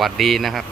วัสดีนะครับ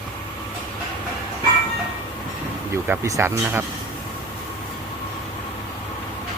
อยู่กับพี่สันนะครับ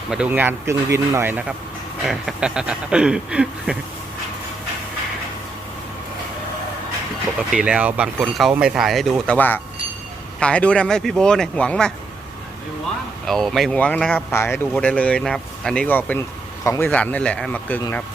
มาดูงานกึ่งวินหน่อยนะครับ ปกติแล้วบางคนเขาไม่ถ่ายให้ดูแต่ว่า ถ่ายให้ดูได้ไหมพี่โบเนี่ยหวงไหมไม่ว่างโอ้ไม่หวงนะครับ ถ่ายให้ดูได้เลยนะครับ อันนี้ก็เป็นของพี่สันนี่แหละให้มากึ่งนะครับ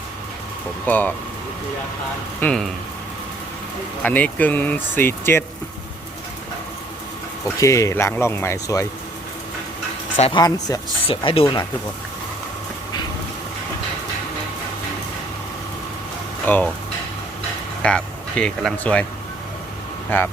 ผมก็วิทยาการอืม อันนี้กึ่งสี่เจ็ดโอเคล้างร่องใหม่สวย สายพันธุ์เสียเสียบให้ดูหน่อยทุกคนโอ้ครับโอเคกำลังสวยครับ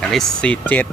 อันนี้สี่เจ็ด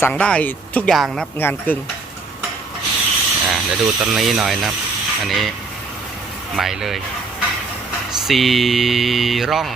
สั่งได้ทุกอย่างนะครับงานกึงอ่าเดี๋ยวดูตอนนี้หน่อยนะครับ อันนี้ใหม่เลยสี่ร่อง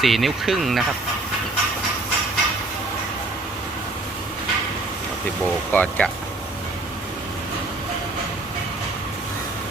สี่นิ้วครึ่งนะครับพี่โบก็จะ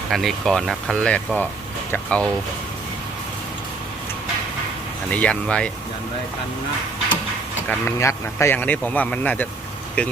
อันนี้ก่อนนะขั้นแรกก็จะเอา อันนี้ยันไว้ ยันไว้กันนะกันมันงัดนะ ถ้าอย่างอันนี้ผมว่ามันน่าจะกึง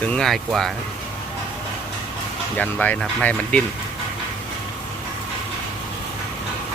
กึงง่ายกว่านะ ยันไว้นะไม่ให้มันดิ้น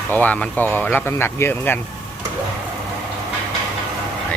เพราะว่ามันก็รับน้ำหนักเยอะเหมือนกันไอ้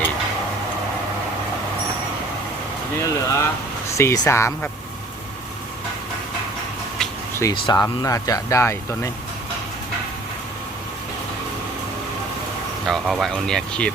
ทีนี้เหลือสี่สามครับสี่สามน่าจะได้ตัวนี้เราเอาไว้เอาเนียคีบ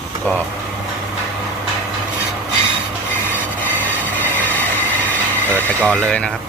แล้วก็ เปิดไปก่อนเลยนะครับ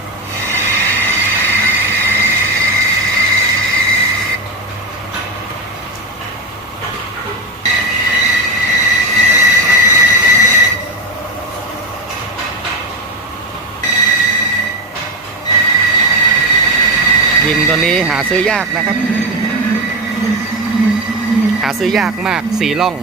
วินตัวนี้หาซื้อยากนะครับ หาซื้อยากมากสีล่อง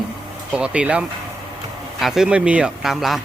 ปกติแล้ว หาซื้อไม่มีหรอกตามร้าน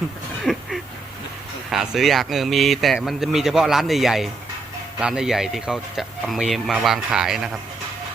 หาซื้อยากเออมีแต่มันจะมีเฉพาะร้านใหญ่ๆร้านใหญ่ๆที่เขาจะเอามีมาวางขายนะครับ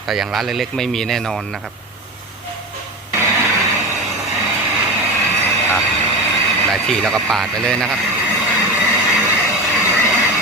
แต่อย่างร้านเล็กๆ ไม่มีแน่นอนนะครับได้ที่แล้วก็ปาดไปเลยนะครับ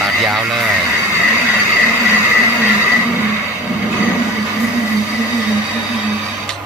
ปาดยาวเลย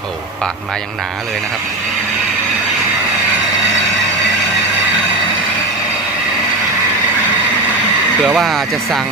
โอ้ปาดมายังหนาเลยนะครับ เผื่อว่าจะสั่ง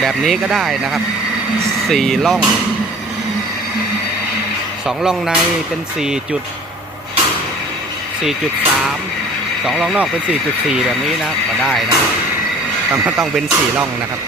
แบบนี้ก็ได้นะครับสี่ล่องสองล่องในเป็นสี่จุดสี่จุดสามสองล่องนอกเป็นสี่จุดสี่แบบนี้นะก็ได้นะครับต้องต้องเป็นสี่ล่องนะครับ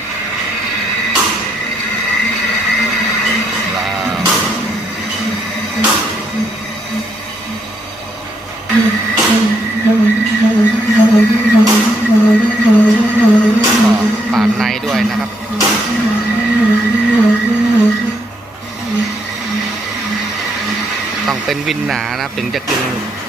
ต้องเป็นวินหนานะถึงจะกิน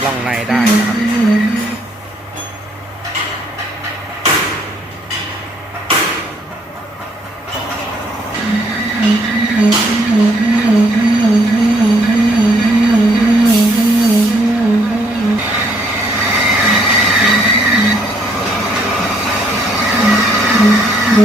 ล่องในได้นะครับอื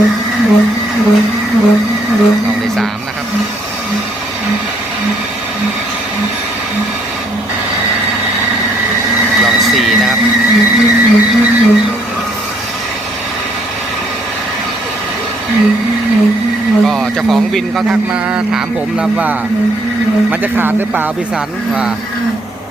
มองที่สามนะครับ ลองสี่นะครับ ก็เจ้าของวินเขาทักมาถามผมนะว่า มันจะขาดหรือเปล่าพี่สันว่า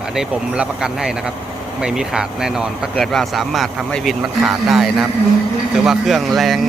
อันนี้ผมรับประกันให้นะครับ ไม่มีขาดแน่นอน ถ้าเกิดว่าสามารถทำให้วินมันขาดได้นะครับถือว่าเครื่องแรง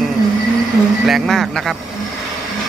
แรงมากนะครับ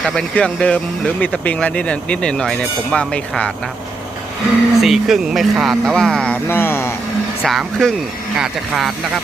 ถ้าเป็นเครื่องเดิมหรือมีตะปิงอะไรนิดนิดหน่อยเนี่ยผมว่าไม่ขาดนะครับสี่ครึ่งไม่ขาดแต่ว่าหน้า สามครึ่งอาจจะขาดนะครับ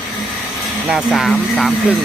หน้าสามสามครึ่ง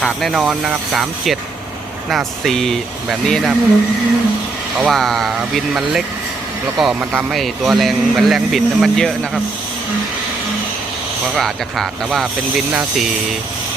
ขาดแน่นอนนะครับสามเจ็ดหน้าสี่แบบนี้นะครับ เพราะว่าวินมันเล็ก แล้วก็มันทำให้ตัวแรงเหมือนแรงบิดมันเยอะนะครับมันก็อาจจะขาดแต่ว่าเป็นวินหน้าสี่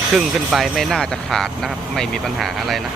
ครึ่งขึ้นไปไม่น่าจะขาดนะครับ ไม่มีปัญหาอะไรนะ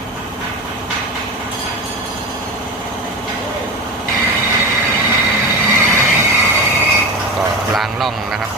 ก็ ล้องนะครับ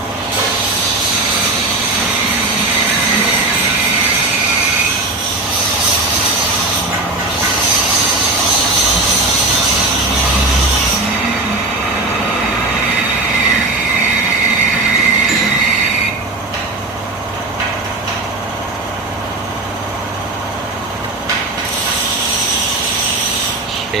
เค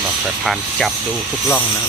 หลอกสายพานจับดูทุกล่องนะ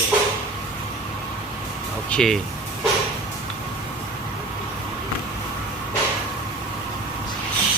โอเค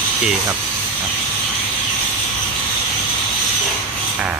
โอเคครับ อ่า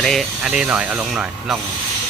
นนี้อันนี้หน่อยเอาลงหน่อยลอง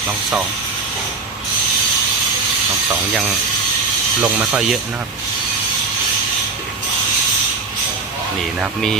ลองสองลองสองยังลงไม่ค่อยเยอะนะครับ นี่นะครับมี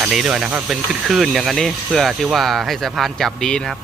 อันนี้ด้วยนะครับเป็นขึ้นๆอย่างอันนี้เพื่อที่ว่าให้สะพานจับดีนะครับ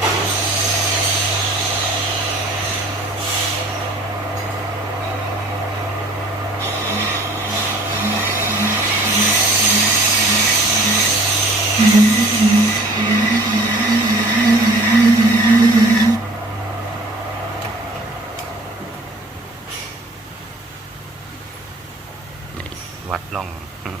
วัดล่องอืม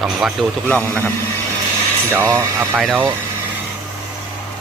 ต้องวัดดูทุกล่องนะครับ เดี๋ยวเอาไปแล้ว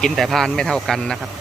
กินแต่พานไม่เท่ากันนะครับ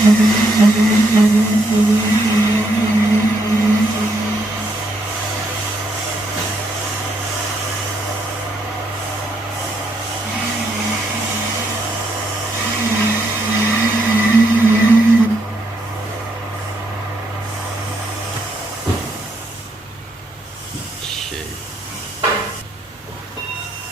โอ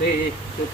สี่จุด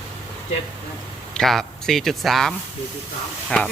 เจ็ดนะครับ 4.3 สี่จุดสามครับ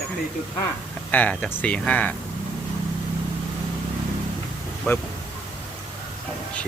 จากสี่จุดห้าอ่าจากสี่ห้าปึ๊บโอเค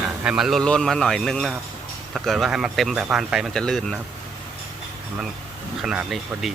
อ่าให้มันล้นๆมาหน่อยนึงนะครับ ถ้าเกิดว่าให้มันเต็มแต่พานไปมันจะลื่นนะครับให้มันขนาดนี้พอดี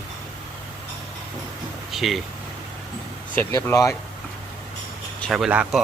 โอเคเสร็จเรียบร้อย ใช้เวลาก็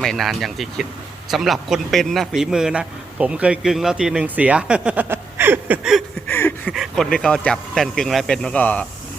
ไม่นานอย่างที่คิด สำหรับคนเป็นนะฝีมือนะ ผมเคยกึงแล้วทีหนึ่งเสีย คนที่เขาจับแท่นกึงอะไรเป็นก็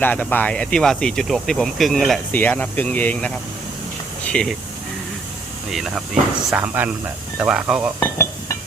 ได้สบายไอ้ที่ว่า 4.6 ที่ผมกึงนั่นแหละเสียนะกึงเองนะครับโอเคนี่นะครับนี่สามอันนะแต่ว่าเขาก็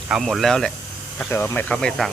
เอาหมดแล้วแหละ ถ้าเกิดว่าไม่เขาไม่สั่ง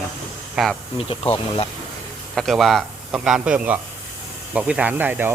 ครับมีจุดคองหมดละถ้าเกิดว่าต้องการเพิ่มก็ บอกพิสารได้เดี๋ยว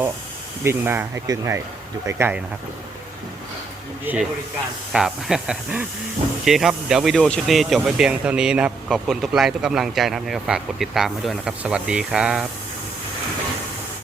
วิ่งมาให้กึงให้อยู่ใกล้ๆนะครับ ยินดีให้บริการ ครับ โอเคครับ เดี๋ยววิดีโอชุดนี้จบไปเพียงเท่านี้นะครับ ขอบคุณทุกไลค์ทุกกำลังใจนะครับยังไงก็ฝากกดติดตามให้ด้วยนะครับ สวัสดีครับ